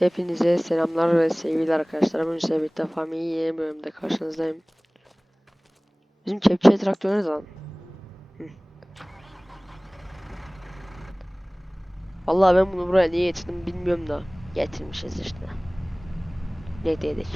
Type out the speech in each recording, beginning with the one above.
Hepinize selamlar ve sevgiler arkadaşlar. Bugün size birlikte Fami'yi yeni bölümde karşınızdayım. Bizim kepçe traktör nerede lan? Vallahi ben bunu buraya niye getirdim bilmiyorum da. Getirmişiz işte. Ne dedik?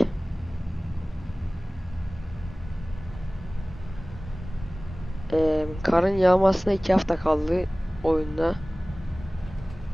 Ee, karın yağmasına iki hafta kaldı oyunda.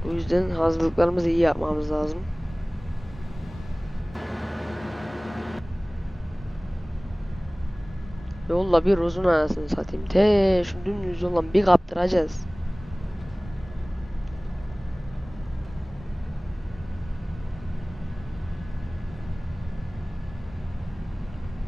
O yüzden hazırlıklarımızı iyi yapmamız lazım. Yolla bir uzun anasını satayım. Te şu dümdüz yoldan bir kaptıracağız.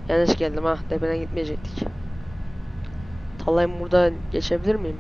Yanlış geldim ha. Tepeden gitmeyecektik. Talayım burada geçebilir miyim?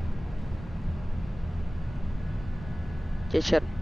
Geçerim.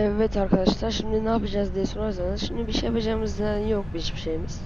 Evet arkadaşlar şimdi ne yapacağız diye sorarsanız şimdi bir şey yapacağımızdan yok hiçbir şeyimiz.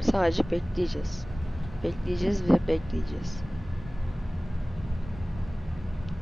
Sadece bekleyeceğiz. Bekleyeceğiz ve bekleyeceğiz.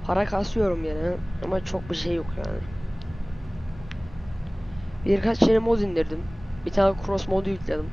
Para kasıyorum yani ama çok bir şey yok yani. Birkaç yeni mod indirdim. Bir tane cross modu yükledim.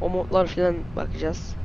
O modlar filan bakacağız.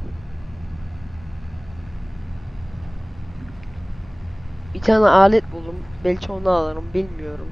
Bir tane alet buldum. Belki onu alırım bilmiyorum.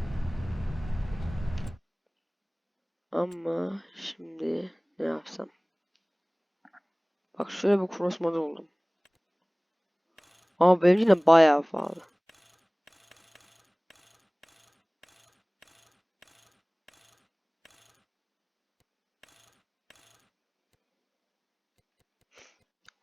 Ama şimdi ne yapsam? Bak şöyle bir cross buldum. Ama benim yine bayağı pahalı.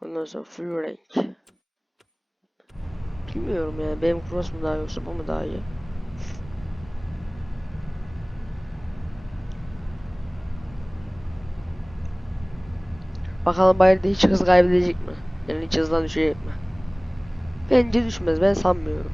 Ondan sonra full renk. Bilmiyorum yani benim cross mu daha yoksa bu mu daha iyi? Bakalım bayırda hiç hız kaybedecek mi? Yani hiç hızdan düşecek mi? Bence düşmez ben sanmıyorum.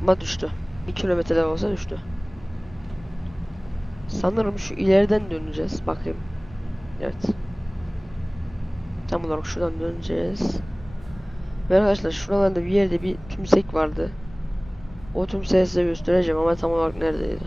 Ama düştü. Bir kilometreden olsa düştü. Sanırım şu ileriden döneceğiz. Bakayım. Evet. Tam olarak şuradan döneceğiz. Ve arkadaşlar şuralarda bir yerde bir tümsek vardı. O tümseyi size göstereceğim ama tam olarak neredeydi?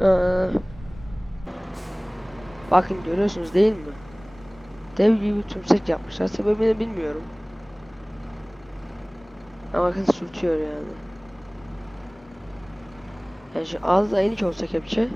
Aa, bakın görüyorsunuz değil mi? Dev gibi bir tümsek yapmışlar. Sebebini bilmiyorum. Ama bakın sürtüyor yani. Yani şu az da inik olsa kepçe.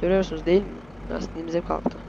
Görüyorsunuz değil mi? Lastiğimize kalktı.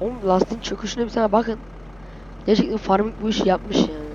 Oğlum lastiğin çöküşüne bir tane bakın. Gerçekten farming bu işi yapmış yani.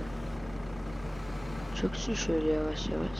Çöksün şöyle yavaş yavaş.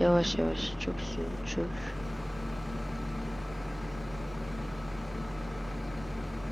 Yavaş yavaş çöksün çök.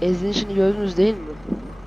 Ezilişini gördünüz değil mi?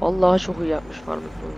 Vallahi çok iyi yapmış farming bunu.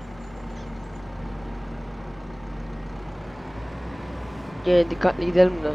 Gene dikkatli gidelim de.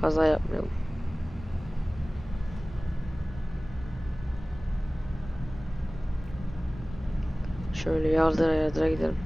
Kaza yapmayalım. Şöyle yardıra yardıra gidelim.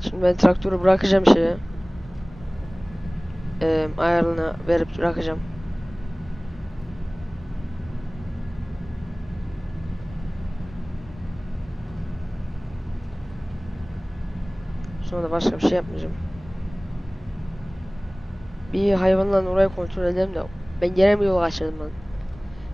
Şimdi ben traktörü bırakacağım şeye. Ee, ayarını verip bırakacağım. Sonra da başka bir şey yapmayacağım. Bir hayvanla orayı kontrol edelim de ben gene mi yol kaçırdım lan?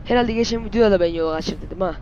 Herhalde geçen videoda da ben yol kaçırdım ha.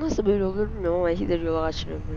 Nasıl böyle olur bilmiyorum ama ikidir yola kaçırıyorum ben.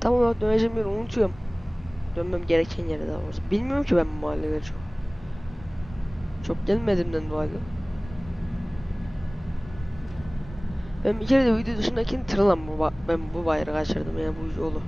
Tam olarak döneceğim yeri unutuyorum. Dönmem gereken yere daha doğrusu. Bilmiyorum ki ben bu mahalleleri çok. Çok gelmediğimden dolayı. Ben bir kere de video dışındakini tırlam bu ben bu bayrağı kaçırdım yani bu yolu.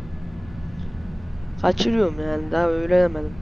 Kaçırıyorum yani daha öğrenemedim.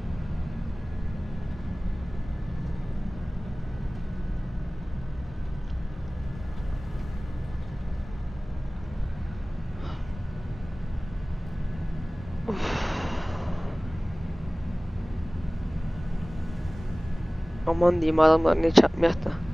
Aman diyeyim adamlar ne çarpmıyor da.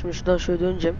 Şimdi şuradan şöyle döneceğim.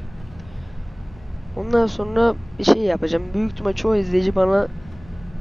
Ondan sonra bir şey yapacağım. Büyük ihtimal çoğu izleyici bana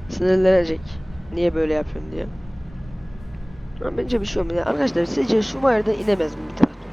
sinirlenecek. Niye böyle yapıyorsun diye. Ama bence bir şey olmuyor. Arkadaşlar sizce bayırda inemez mi bir traktör?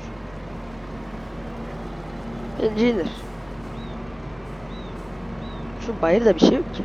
Bence iner. Şu bayırda bir şey yok ki.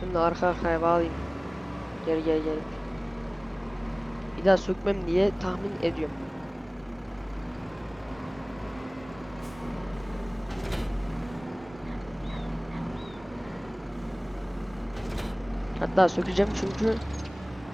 Şunu da arka arkaya bağlayayım. Gel gel gel. Bir daha sökmem diye tahmin ediyorum. Hatta sökeceğim çünkü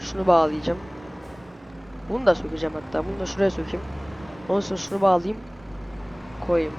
şunu bağlayacağım. Bunu da sökeceğim hatta. Bunu da şuraya sökeyim. Ondan sonra şunu bağlayayım. Koyayım.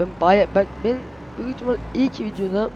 Ben baya ben ben büyük ihtimal ilk videoda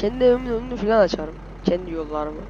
kendi evimin önünü falan açarım. Kendi yollarımı.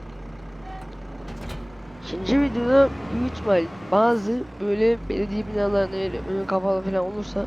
İkinci videoda büyük ihtimal bazı böyle belediye binalarında öyle önü kapalı falan olursa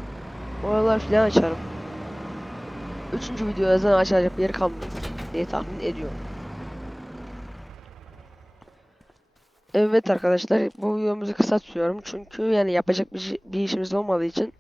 oralar falan açarım. Üçüncü videoda zaten açacak bir yer kalmıyor diye tahmin ediyorum. Evet arkadaşlar bu videomuzu kısa tutuyorum çünkü yani yapacak bir, şey- bir işimiz olmadığı için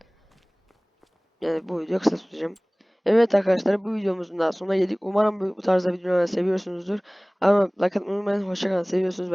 yani bu videoyu kısa tutacağım. Evet arkadaşlar bu videomuzun daha sonuna geldik. Umarım bu, tarzda videoları seviyorsunuzdur. Ama like atmayı unutmayın. Hoşçakalın. Seviyorsunuz.